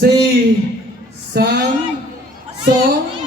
4 3 2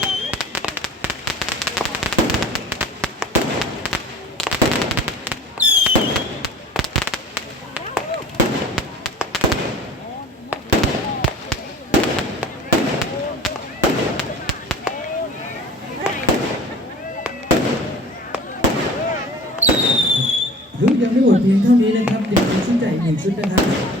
ไม่หมดเพียงเท่านี้นะครับยังมีชุดใหญ่อีกหนึ่งชุดนะครับ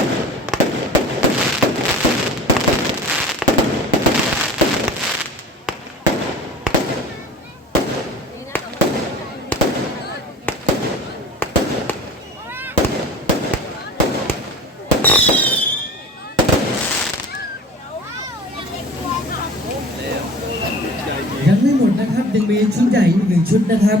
นะครับยังมีชุดใหญ่อีกหนึ่งชุดนะครับ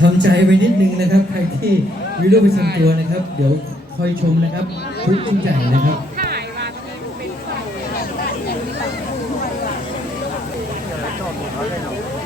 ทำใจไว้นิดนึงนะครับ ใครที่มีโรคประจำตัวนะครับ เดี๋ยวคอยชมนะครับชุดชุดใหญ่นะครับ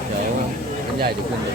เดี๋ยวมันใหญ่จะขึ้นเลย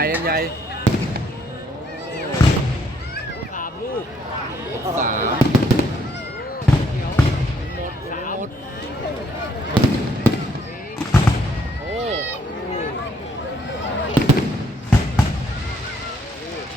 สวยร่างกายใหญ่ใหญ่สามลูกสามหมดสามหมดโอ้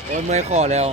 โอ้ยเมื่อยคอแล้ว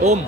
ôm.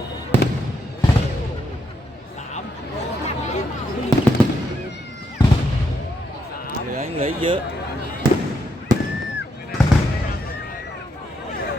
Thì anh lấy dỡ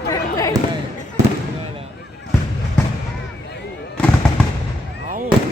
Hãy subscribe cho kênh Ghiền Mì Gõ Để không bỏ lỡ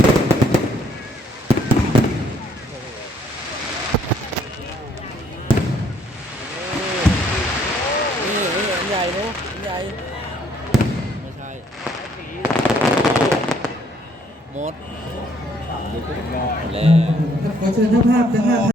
những video hấp dẫn หญ่เนอะอันใหญ่ไม่ใช่หมดแล้ว ขอเชิญเจ้าภาพเจ้าภาพ